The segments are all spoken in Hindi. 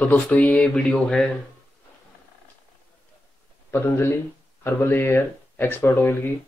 तो दोस्तों, ये वीडियो है Patanjali herbal hair expert oil की।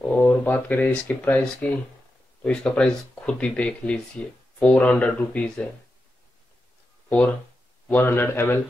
और बात करें इसके प्राइस की तो इसका प्राइस खुद ही देख लीजिए। फोर हंड्रेड रुपीज़ है। For one hundred M L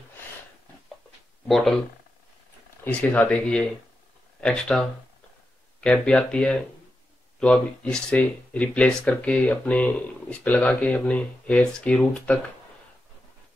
bottle इसके साथ एक ये एक्स्ट्रा कैप भी आती है तो अब इससे रिप्लेस करके अपने, इस पे लगा के अपने हेयर्स की रूट तक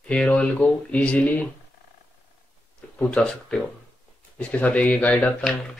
हेयर ऑयल को इजीली पहुँचा सकते हो। इसके साथ एक गाइड आता है।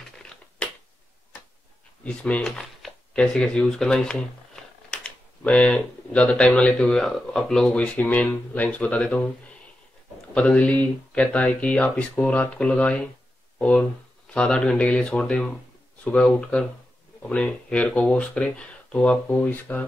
इसमें कैसे कैसे यूज़ करना इसे। मैं ज़्यादा टाइम ना लेते हुए आप लोगों को इसकी मेन लाइंस बता देता हूँ। पतंजलि कहता है कि आप इसको रात को लगाएँ और सात आठ घंटे के लिए छोड़ दें। सुबह उठकर अपने हेयर को वॉश करें तो आपको इसका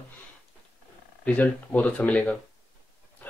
रिज़ल्ट बहुत अच्छा मिलेगा।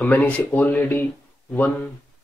मैंने इसे ऑलरेडी वन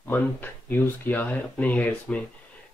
मंथ यूज़ किया है अपने हेयर्स में।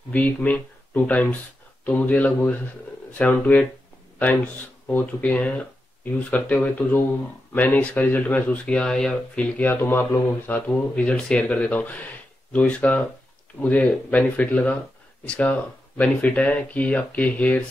वीक में टू टाइम्स तो मुझे लगभग सेवन टू एट टाइम्स हो चुके हैं यूज़ करते हुए। तो जो मैंने इसका रिज़ल्ट महसूस किया है या फील किया तो मैं आप लोगों के साथ वो रिज़ल्ट शेयर कर देता हूँ। जो इसका मुझे बेनिफिट लगा, इसका बेनिफिट है कि आपके हेयर्स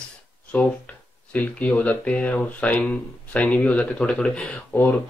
सॉफ्ट सिल्की हो जाते हैं और साइन साइनी भी हो जाते थोड़े थोड़े और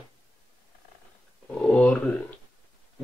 और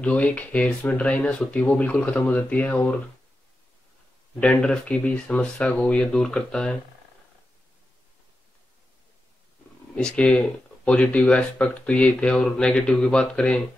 जो एक हेयर्स में ड्राइनेस होती है, वो बिल्कुल खत्म हो जाती है और डेंड्रफ की भी समस्या को ये दूर करता है। इसके पॉजिटिव एस्पेक्ट तो यही थे और नेगेटिव की बात करें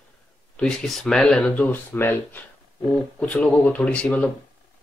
तो इसकी स्मेल है ना, जो स्मेल, वो कुछ लोगों को थोड़ी सी मतलब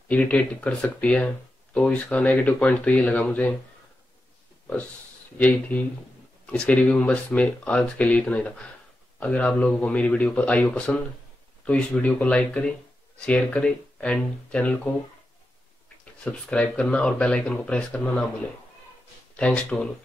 इरिटेट कर सकती है। तो इसका नेगेटिव पॉइंट तो ये लगा मुझे। बस यही थी। इसके रिव्यू में बस मैं आज के लिए इतना ही था। अगर आप लोगों को मेरी वीडियो आई हो पसंद तो इस वीडियो को लाइक करें, शेयर करें एंड चैनल को सब्सक्राइब करना और बेल आइकन को प्रेस करना ना भूलें। Thanks to all.